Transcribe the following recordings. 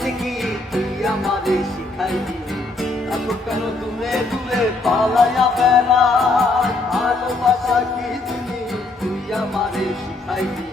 কি? তুই আমারে শিখাইবি? এখন কেন দূরে দূরে পালাইয়া বেড়াই। ভালোবাসা কি জিনিস তুই আমারে শিখাইবি।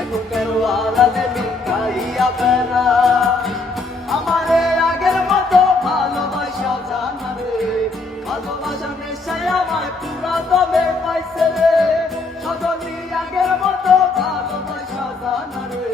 এখন কেন আড়ালে লুকাইয়া বেড়াই। আমারে আগের মতো ভালোবাসা জানা রে। ভালোবাসা নেশায় আমায় পুরা দমে পাইছে রে। সজনী আগের মতো ভালোবাসা জানা রে।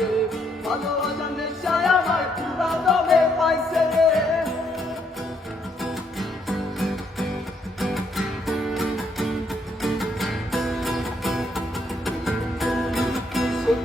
ভালোবাসা নেশায়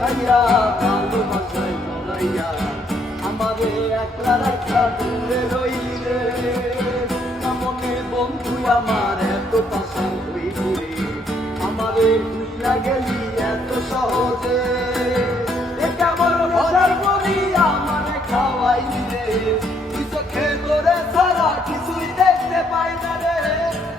শিখাইয়া ভালোবাসায় জড়াইয়া আমারে একলা রাখা দূরে রইলে। মনে বন্ধু আমার এত পাশার হইলি, আমারে ভুইলা গেলি এত সহজে। এ কেমন মজার করি আমারে খাওয়াই রে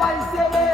পাইছে রে।